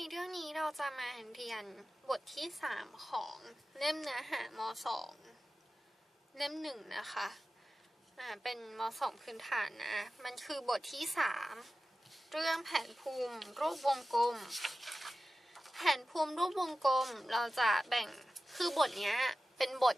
ในเรื่องนี้เราจะมาเรียนบทที่ 3 ของเล่มเนื้อหาม2เล่มหนึ่งนะคะอ่าเป็นม2พื้นฐานนะ มันคือบทที่ 3 เรื่องแผนภูมิรูปวงกลม แผนภูมิรูปวงกลมเราจะแบ่งคือบทนี้เป็นบท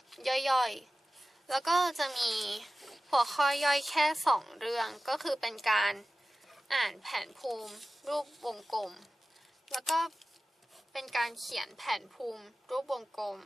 ย่อยๆ แล้วก็จะมีหัวข้อย่อยแค่ 2 เรื่องก็คือเป็นการอ่านแผนภูมิรูปวงกลม แล้วก็เป็นการเขียนแผนภูมิรูปวงกลม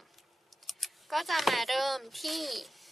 ก็จะมาเริ่มที่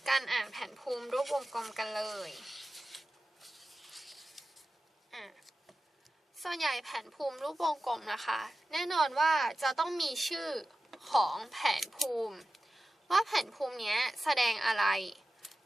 การอ่านแผนภูมิรูปวงกลมกันเลยอะส่วนใหญ่แผนภูมิรูปวงกลมนะคะ แน่นอนว่าจะต้องมีชื่อของแผนภูมิ ว่าแผนภูมินี้แสดงอะไร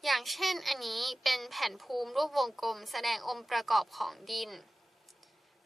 อย่างเช่นอันนี้เป็นแผนภูมิรูปวงกลม แสดงองค์ประกอบของดิน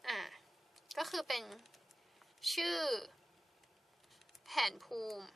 อะก็คือเป็น ชื่อ แผนภูมิ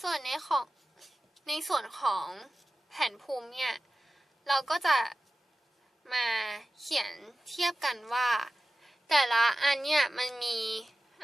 ส่วนในของในส่วนของแผนภูมิเนี่ย เราก็จะมาเขียนเทียบกันว่า แต่ละอันเนี่ยมันมี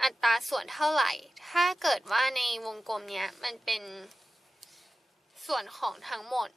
อัตราส่วนเท่าไหร่ ถ้าเกิดว่าในวงกลมเนี้ยมันเป็นส่วนของทั้งหมด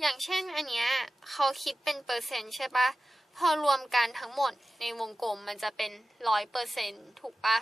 อย่างเช่นอันเนี้ยเขาคิดเป็นเปอร์เซ็นต์ใช่ปะ พอรวมกันทั้งหมดในวงกลมมันจะเป็นร้อยเปอร์เซ็นต์ถูกปะ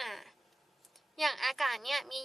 อ่าอย่างอากาศเนี่ยมี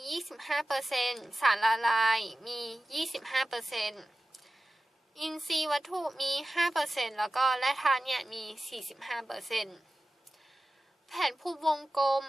25%สารละลายมี 25%อินทรีย์วัตถุมี 5%แล้วก็แร่ธาตุเนี่ยมี 45%แผนภูมิวงกลม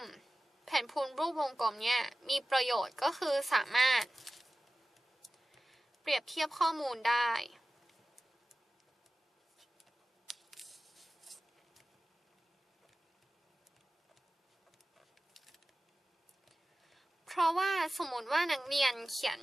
แผนภูมิรูปวงกลมเนี่ยมีประโยชน์ก็คือสามารถ เปรียบเทียบข้อมูลได้ ราะว่าสมมติว่านักเรียนเขียน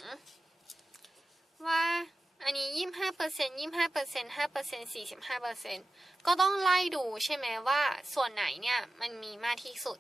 ว่าอันนี้ยี่ห้าเปอร์เซ็นยี่ห้าเปอร์เซ็นห้าเปอร์เซ็นสี่สิบห้าเปอร์เซ็นก็ต้องไล่ดูใช่ไหมว่าส่วนไหนเนี่ยมันมีมากที่สุด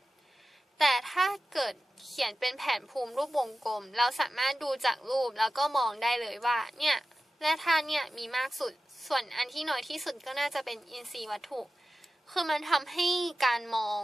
แต่ถ้าเกิดเขียนเป็นแผนภูมิรูปวงกลม เราสามารถดูจากรูปแล้วก็มองได้เลยว่าเนี่ยแร่ธาตุเนี่ยมีมากสุด ส่วนอันที่น้อยที่สุดก็น่าจะเป็นอินทรีย์วัตถุ คือมันทำให้การมอง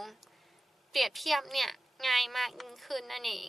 เปรียบเทียบเนี่ยง่ายมากยิ่งขึ้นนั่นเอง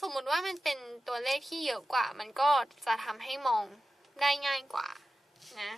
สมมุติว่ามันเป็นตัวเลขที่เยอะกว่า มันก็จะทำให้มองได้ง่ายกว่านะ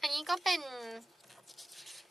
อันนี้ก็เป็น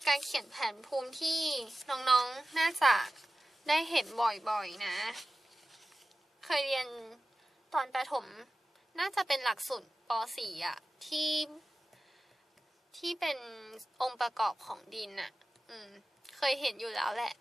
การเขียนแผนภูมิที่น้องๆ น่าจะได้เห็นบ่อยๆนะ เคยเรียนตอนประถม น่าจะเป็นหลักสูตรป .4 อะที่ที่เป็นองค์ประกอบของดินอะอืม เคยเห็นอยู่แล้วแหละ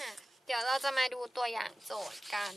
อะ เดี๋ยวเราจะมาดูตัวอย่างโจทย์กัน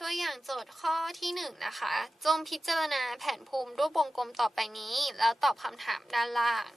ตัวอย่างโจทย์ข้อที่หนึ่งนะคะ จงพิจารณาแผนภูมิรูปวงกลมต่อไปนี้ แล้วตอบคำถามด้านล่าง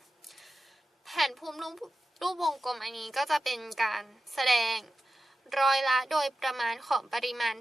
แผนภูมิรูปรูปวงกลมอันนี้ก็จะเป็นการแสดงรอยละโดยประมาณของปริมาณ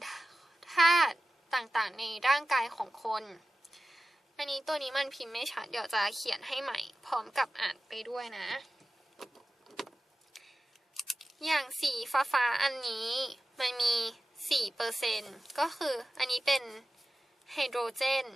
ธาตุต่างๆ ในร่างกายของคน อันนี้ตัวนี้มันพิมพ์ไม่ชัด เดี๋ยวจะเขียนให้ใหม่ พร้อมกับอ่านไปด้วยนะ อย่างสีฟ้าฟ้าอันนี้มันมี4เปอร์เซ็นก็คืออันนี้เป็นไฮโดรเจน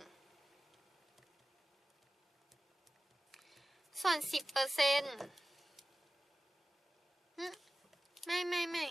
ส่วน10เปอร์เซ็นไม่ไม่ไม่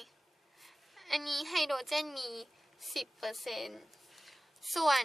อันนี้ไฮโดรเจนมี10เปอร์เซ็นส่วน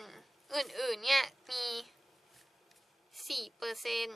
อื่นๆเนี่ยมี4เปอร์เซ็น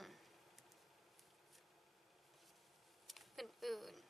อื่นๆ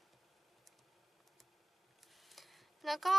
แล้วก็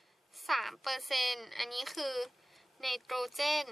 3เปอร์เซ็นอันนี้คือไนโตรเจน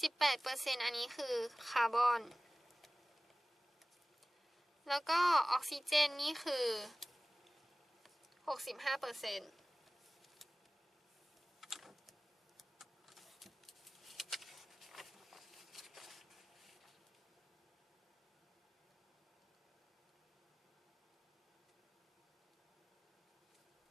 18เปอร์เซ็นอันนี้คือคาร์บอน แล้วก็ออกซิเจนนี่คือ65เปอร์เซ็นต์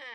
อะ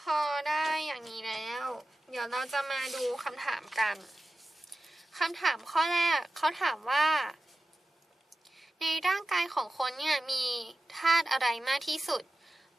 พ อได้อย่างนี้แล้ว เดี๋ยวเราจะมาดูคำถามกันคำถามข้อแรกเขาถามว่าในในร่างกายของคนเนี่ยมีธาตุอะไรมากที่สุด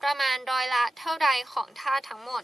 ประมาณร้อยละเท่าใดของธาตุทั้งหมด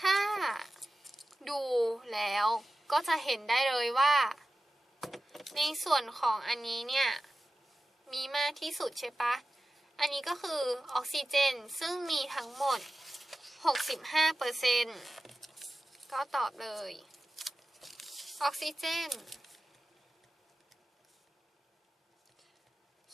ถ้าดูแล้วก็จะเห็นได้เลยว่า ในส่วนของอันนี้เนี่ย มีมากที่สุดใช่ปะ อันนี้ก็คือออกซิเจน ซึ่งมีทั้งหมด 65เปอร์เซ็นก็ตอบเลย ออกซิเจน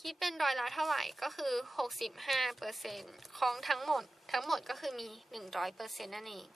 คิดเป็นร้อยละเท่าไหร่ก็คือ 65เปอร์เซ็นของทั้งหมด ทั้งหมดก็คือมี 100เปอร์เซ็นนั่นเอง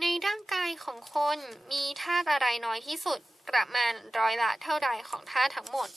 ในร่างกายของคนมีธาตุอะไรน้อยที่สุดประมาณร้อยละเท่าใดของธาตุทั้งหมด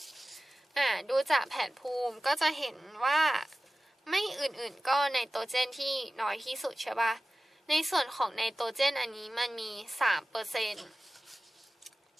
อ่าดูจากแผนภูมิก็จะเห็นว่าไม่อื่นๆก็ไนโตรเจนที่น้อยที่สุดใช่ปะในส่วนของไนโตรเจนอันนี้มันมี3เปอร์เซน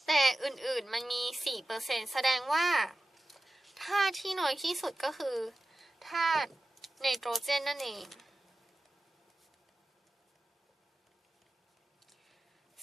แต่อื่นๆมันมี4เปอร์เซนแสดงว่าธาตุที่น้อยที่สุดก็คือธาตุไนโตรเจนนั่นเอง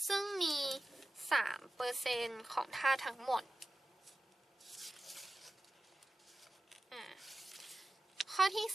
ซึ่งมี3เปอร์เซ็นของธาตุทั้งหมด ข้อที่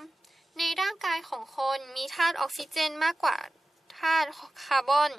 3 ในร่างกายของคนมีธาตุออกซิเจนมากกว่าธาตุคาร์บอน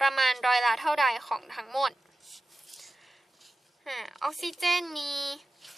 ประมาณร้อยละเท่าใดของทั้งหมด ออกซิเจนมี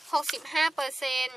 65เปอร์เซ็น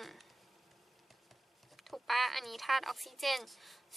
ถูกปะอันนี้ธาตุออกซิเจน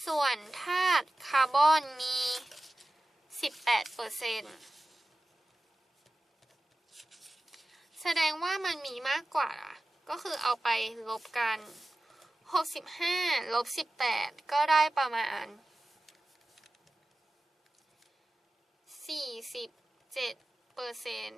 ส่วนธาตุคาร์บอนมี 18เปอร์เซ็นแสดงว่ามันมีมากกว่า ก็คือเอาไปลบกัน 65ลบ18 ก็ได้ประมาณ 47เปอร์เซ็น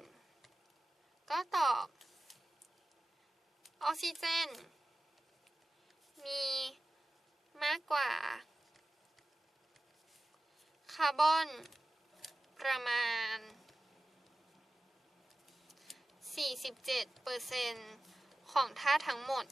ก็ตอบ ออกซิเจน มีมากกว่า คาร์บอน ประมาณ 47เปอร์เซ็นของธาตุทั้งหมด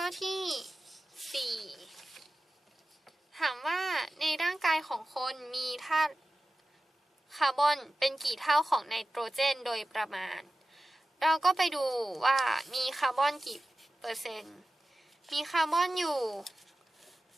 ข้อที่4ถามว่าในร่างกายของคนมีธาตุคาร์บอนเป็นกี่เท่าของไนโตรเจนโดยประมาณ เราก็ไปดูว่ามีคาร์บอนกี่เปอร์เซ็นต์ มีคาร์บอนอยู่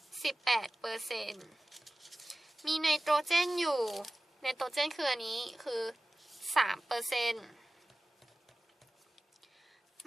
18เปอร์เซ็นต์ มีไนโตรเจนอยู่ ไนโตรเจนคืออันนี้คือ3เปอร์เซ็นต์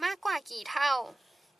มากกว่ากี่เท่า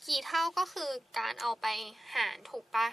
กี่เท่าก็คือการเอาไปหารถูกปะ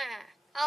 อ่า เอา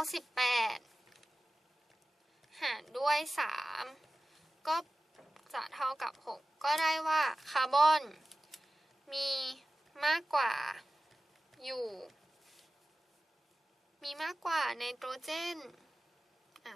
18หารด้วย3ก็จะเท่ากับ6ก็ได้ว่าคาร์บอนมีมากกว่าอยู่ มีมากกว่าไนโตรเจนอ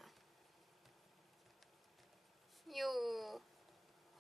อยู่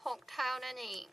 6 เท่านั่นเอง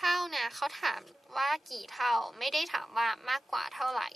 เท่านะเขาถามว่ากี่เท่าไม่ได้ถามว่ามากกว่าเท่าไหร่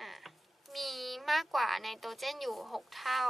อะมีมากกว่าไนโตรเจนอยู่ 6 เท่า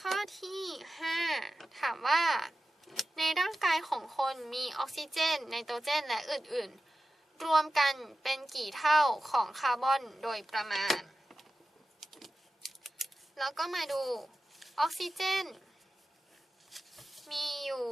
ข้อที่ 5 ถามว่า ในร่างกายของคนมีออกซิเจนไนโตรเจนและอื่นๆ รวมกันเป็นกี่เท่าของคาร์บอนโดยประมาณ แล้วก็มาดูออกซิเจน มีอยู่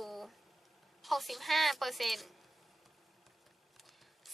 65เปอร์เซ็นต์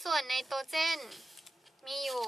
ส่วนไนโตรเจน มีอยู่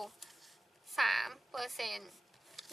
3เปอร์เซ็นต์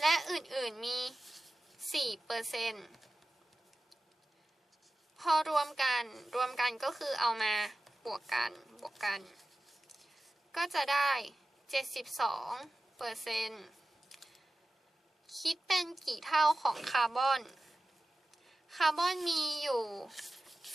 และอื่นๆมี4เปอร์เซ็นต์พอรวมกันรวมกันก็คือเอามาบวกกันบวกกัน ก็จะได้ 72เปอร์เซ็นต์คิดเป็นกี่เท่าของคาร์บอน คาร์บอนมีอยู่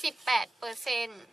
18เปอร์เซ็นต์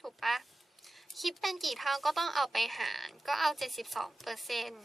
ถูกปะคิดเป็นกี่เท่าก็ต้องเอาไปหารก็เอา72เปอร์เซ็นต์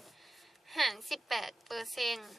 หาร18เปอร์เซ็นต์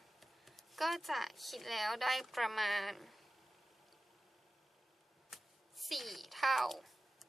ก็จะคิดแล้วได้ประมาณ4เท่า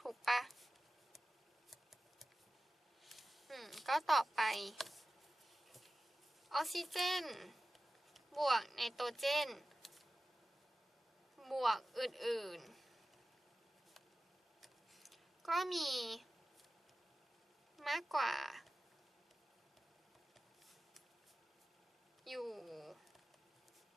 ถูกปะอืม ก็ต่อไปออกซิเจน บวกไนโตรเจน บวกอื่นๆ ก็มีมากกว่า อยู่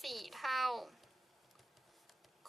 สี่เท่า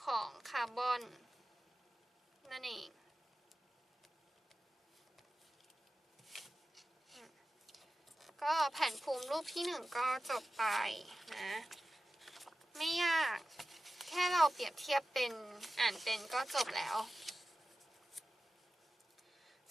ของคาร์บอน นั่นเอง ก็แผนภูมิรูปที่หนึ่งก็จบไปนะ ไม่ยาก ค่เราเปรียบเทียบเป็นอ่านเป็นก็จบแล้ว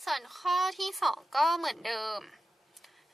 ส่วนข้อที่สองก็เหมือนเดิม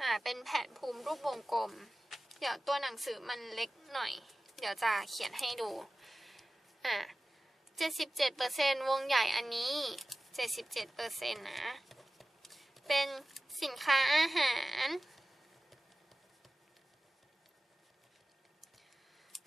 อ่า เป็นแผนภูมิรูปวงกลม เดี๋ยวตัวหนังสือมันเล็กหน่อย เดี๋ยวจะเขียนให้ดู อ่า77%วงใหญ่อันนี้77%นะ เป็นสินค้าอาหาร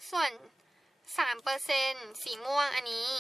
ส่วน 3%สีม่วงอันนี้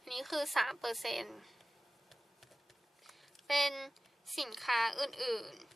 อันนี้คือ3%เปอร์เซ็นสินค้าอื่นๆ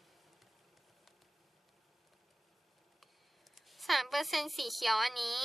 3%สีเขียวอันนี้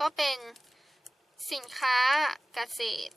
ก็เป็นสินค้าเกษตร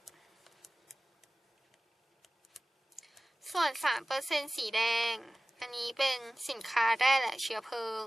ส่วน3%สีแดง อันนี้เป็นสินค้าได้และเชื้อเพลิง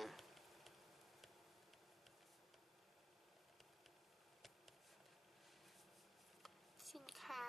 สินค้า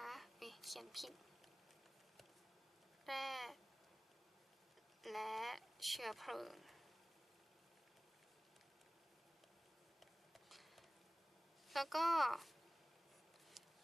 เขียนผิด แร่ และเชื้อเพลิง แล้วก็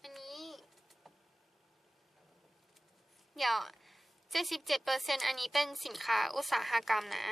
อันนี้ เดี๋ยว77%อันนี้เป็นสินค้าอุตสาหกรรมนะ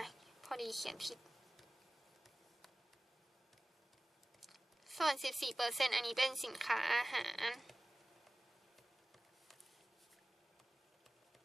พอดีเขียนผิด ส่วน 14%อันนี้เป็นสินค้าอาหาร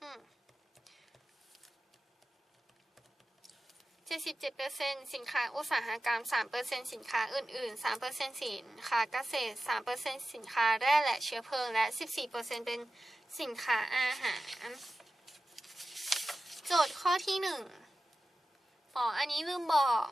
อืม 77%สินค้าอุตสาหกรรม 3%สินค้าอื่น ๆ 3%สินค้าเกษตร 3%สินค้าแร่และเชื้อเพลิง และ 14%เป็นสินค้าอาหาร โจทย์ข้อที่หนึ่งอ๋ออันนี้ลืมบอก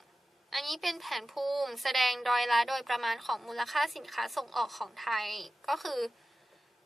อันนี้เป็นแผนภูมิแสดงดอยละโดยประมาณของมูลค่าสินค้าส่งออกของไทย ก็คือ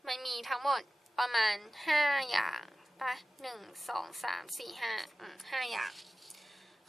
มันมีทั้งหมดประมาณ 5 อย่างปะหนึ่งสองสามสี่ห้าอืมห้าอย่าง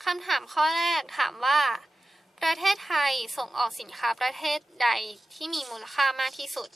คำถามข้อแรกถามว่า ประเทศไทยส่งออกสินค้าประเทศใดที่มีมูลค่ามากที่สุด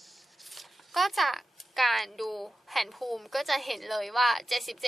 ก็จากการดูแผนภูมิก็จะเห็นเลยว่า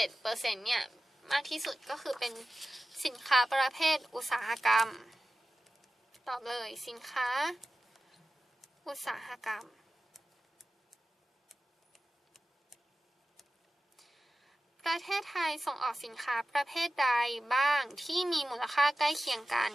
77%เนี่ย มากที่สุดก็คือเป็นสินค้าประเภทอุตสาหกรรม ตอบเลยสินค้า อุตสาหกรรม ประเทศไทยส่งออกสินค้าประเภทใดบ้างที่มีมูลค่าใกล้เคียงกัน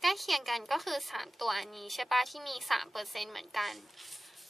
ใกล้เคียงกันก็คือ 3 ตัวอันนี้ใช่ปะที่มี 3%เหมือนกัน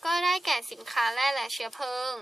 ก็ได้แก่สินค้าแร่และเชื้อเพลิง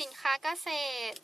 สินค้าเกษตร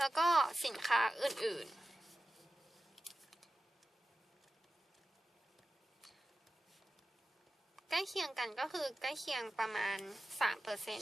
แล้วก็สินค้าอื่นๆ ใกล้เคียงกันก็คือใกล้เคียงประมาณ 3%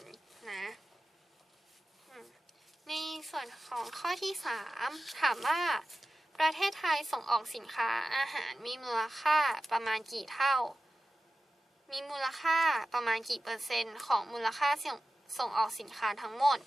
นะในส่วนของข้อที่ 3 ถามว่าประเทศไทยส่งออกสินค้าอาหารมีมูลค่าประมาณกี่เท่า มีมูลค่าประมาณกี่เปอร์เซ็นต์ของมูลค่าส่งออกสินค้าทั้งหมด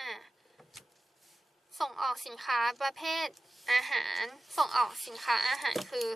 อะ ส่งออกสินค้าประเภทอาหาร ส่งออกสินค้าอาหารคือ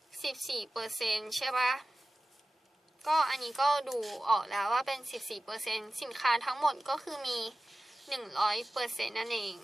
14เปอร์เซ็นใช่ปะก็อันนี้ก็ดูออกแล้วว่าเป็น 14เปอร์เซ็นสินค้าทั้งหมดก็คือมี 100เปอร์เซ็นนั่นเอง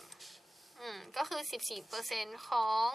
อืม ก็คือ 14เปอร์เซ็นของ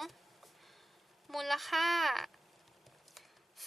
มูลค่า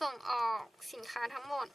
ส่งออกสินค้าทั้งหมด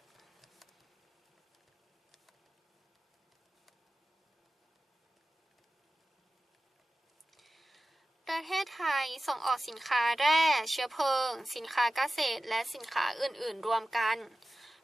ประเทศไทยส่งออกสินค้าแร่ เชื้อเพลิง สินค้าเกษตร และสินค้าอื่น ๆ รวมกัน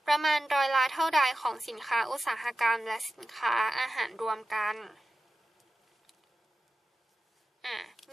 ประมาณร้อยละเท่าใดของสินค้าอุตสาหกรรม และสินค้าอาหารรวมกัน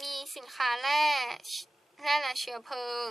มีสินค้าแร่แร่และเชื้อเพลิง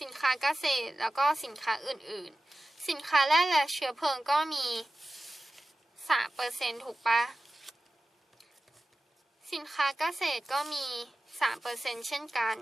สินค้าเกษตร แล้วก็สินค้าอื่น ๆ สินค้าแร่และเชื้อเพลิงก็มีสามเปอร์เซ็นถูกปะสินค้าเกษตรก็มี สามเปอร์เซ็นเช่นกัน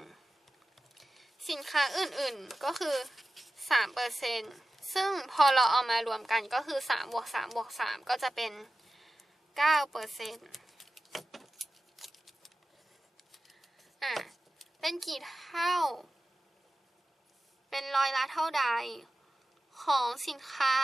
สินค้าอื่นๆก็คือสามเปอร์เซ็นซึ่งพอเราเอามารวมกันก็คือสามบวกสามบวกสามก็จะเป็นเก้าเปอร์เซ็นอะ เป็นกี่เท่า เป็นร้อยละเท่าใด ของสินค้า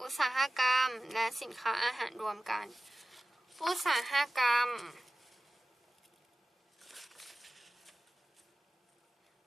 อุตสาหกรรม และสินค้าอาหารรวมกัน อุตสาหกรรม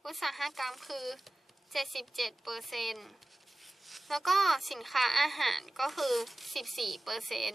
อุตสาหกรรมคือ 77เปอร์เซ็นแล้วก็สินค้าอาหารก็คือ 14เปอร์เซ็น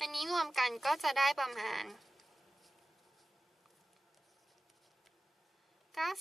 อันนี้รวมกันก็จะได้ประมาณ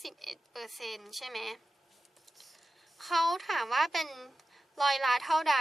91เปอร์เซ็นใช่ไหม เขาถามว่าเป็นรอยละเท่าใด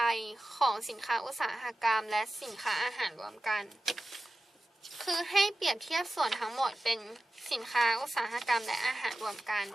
ของสินค้าอุตสาหกรรมและสินค้าอาหารรวมกัน คือให้เปรียบเทียบส่วนทั้งหมดเป็นสินค้าอุตสาหกรรมและอาหารรวมกัน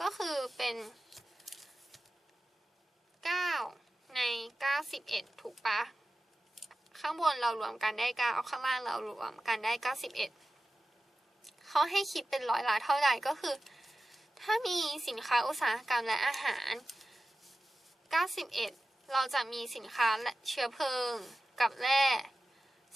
ก็คือเป็น 9 ใน 91 ถูกปะข้างบนเรารวมกันได้ 9 ข้างล่างเรารวมกันได้ 91 เขาให้คิดเป็นร้อยละเท่าใดก็คือ ถ้ามีสินค้าอุตสาหกรรมและอาหาร 91 เราจะมีสินค้าและเชื้อเพลิงกับแร่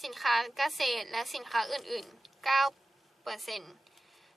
สินค้าเกษตรและสินค้าอื่นๆ9เปอร์เซ็นต์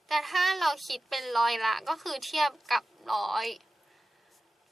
แต่ถ้าเราคิดเป็นร้อยละก็คือเทียบกับร้อย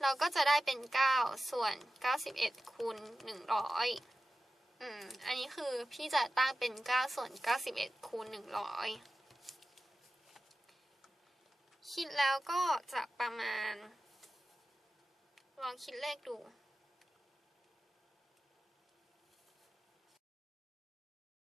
เราก็จะได้เป็น 9 ส่วน 91คูณ100 อืม อันนี้คือพี่จะตั้งเป็น 9 ส่วน 91คูณ100 คิดแล้วก็จะประมาณ ลองคิดเลขดู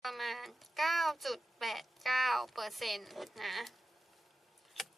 ประมาณ 9.89เปอร์เซ็นต์นะ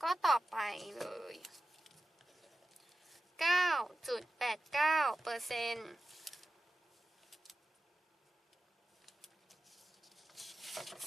ก็ต่อไปเลย 9.89เปอร์เซ็นต์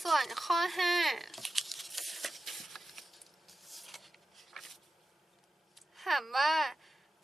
ส่วนข้อ 5 ถามว่า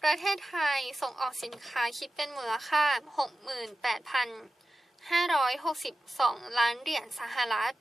ประเทศไทยส่งออกสินค้าคิดเป็นมูลค่า 68,000 562 ล้านเหรียญสหรัฐ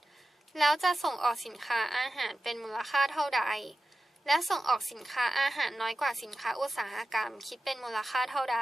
แล้วจะส่งออกสินค้าอาหารเป็นมูลค่าเท่าใด และส่งออกสินค้าอาหารน้อยกว่าสินค้าอุตสาหกรรมคิดเป็นมูลค่าเท่าใด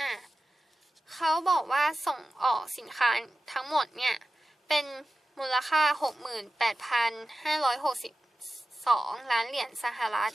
อะเขาบอกว่าส่งออกสินค้าทั้งหมดเนี่ย เป็นมูลค่า 68,562 ล้านเหรียญสหรัฐ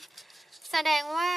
แสดงว่า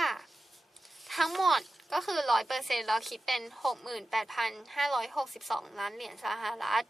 ทั้งหมด ก็คือร้อยเปอร์เซ็นต์เราคิดเป็นหกหมื่นแปดพันห้าร้อยหกสิบสองล้านเหรียญสหรัฐ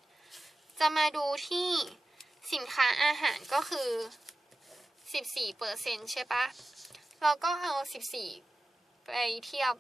จะมาดูที่สินค้าอาหารก็คือสิบสี่เปอร์เซ็นต์ใช่ปะเราก็เอาสิบสี่ไปเทียบ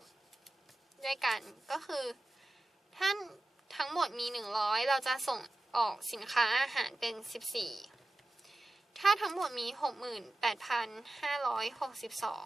ด้วยกันก็คือ ท่านทั้งหมดมีหนึ่งร้อยเราจะส่งออกสินค้าอาหารเป็นสิบสี่ถ้าทั้งหมดมีหกหมื่นแปดพันห้าร้อยหกสิบสอง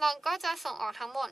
เราก็จะส่งออกทั้งหมด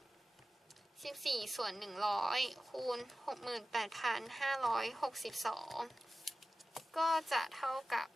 14 ส่วน 100 คูณ 68,562 ก็จะเท่ากับ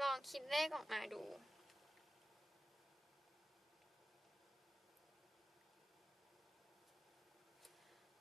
ลองคิดเลขออกมาดู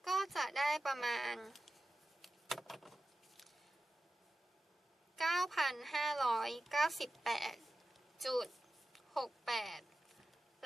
ก็จะได้ประมาณ 9,598.68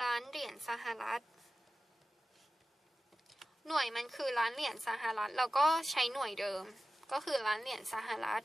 ล้านเหรียญสหรัฐ หน่วยมันคือล้านเหรียญสหรัฐ เราก็ใช้หน่วยเดิม ก็คือล้านเหรียญสหรัฐ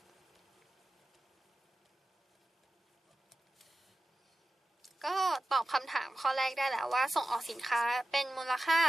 ก็ตอบคำถามข้อแรกได้แล้วว่าส่งออกสินค้าเป็นมูลค่า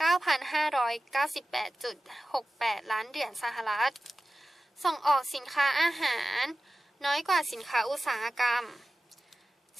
9,598.68 ล้านเหรียญสหรัฐ ส่งออกสินค้าอาหาร น้อยกว่าสินค้าอุตสาหกรรม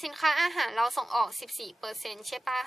สินค้าอาหารเราส่งออก 14%ใช่ปะ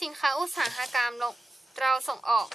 สินค้าอุตสาหกรรมเราส่งออก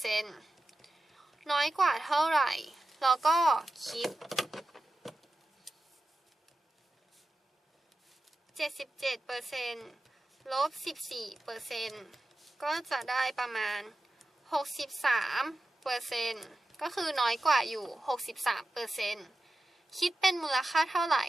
77%น้อยกว่าเท่าไหร่ เราก็คิด 77%ลบ 14%ก็จะได้ประมาณ 63เปอร์เซ็นก็คือน้อยกว่าอยู่ 63เปอร์เซ็นคิดเป็นมูลค่าเท่าไหร่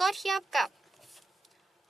ก็เทียบกับ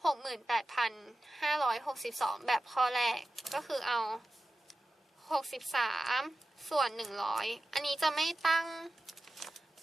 68,562 แบบข้อแรก ก็คือเอา 63 ส่วน 100 อันนี้จะไม่ตั้ง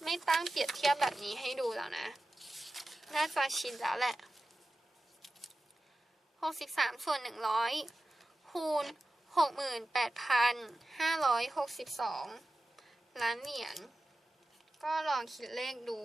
ไม่ตั้งเปรียบเทียบแบบนี้ให้ดูแล้วนะ น่าจะชินแล้วแหละ 63 ส่วน 100 คูณ 68,562 ล้านเหรียญ ก็ลองคิดเลขดู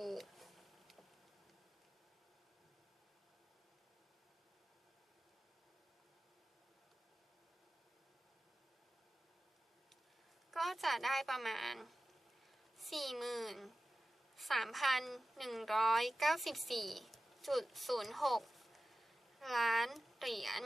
จะได้ประมาณ 43,194.06 ล้านเหรียญ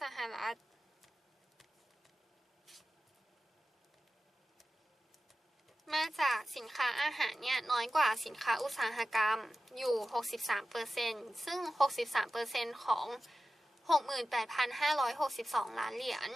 สหรัฐ มาจากสินค้าอาหารเนี่ยน้อยกว่าสินค้าอุตสาหกรรมอยู่ 63%ซึ่ง 63%ของ 68,562 ล้านเหรียญ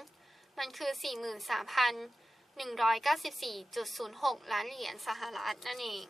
มันคือ 43,194.06 ล้านเหรียญสหรัฐนั่นเอง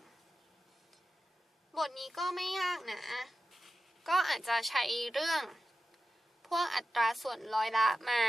บทนี้ก็ไม่ยากนะ ก็อาจจะใช้เรื่อง พวกอัตราส่วนร้อยละมา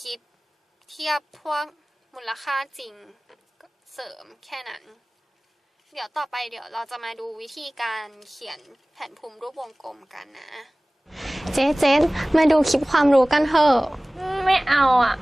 คิดเทียบพวกมูลค่าจริงเสริมแค่นั้น เดี๋ยวต่อไปเดี๋ยวเราจะมาดูวิธีการเขียนแผนภูมิรูปวงกลมกันนะ เจ๊เจ๊มาดูคลิปความรู้กันเถอะ ไม่เอาอะ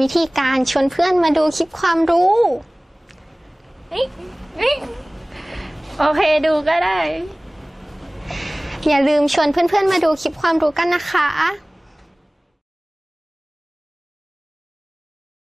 วิธีการชวนเพื่อนมาดูคลิปความรู้โอเคดูก็ได้ อย่าลืมชวนเพื่อนๆมาดูคลิปความรู้กันนะคะ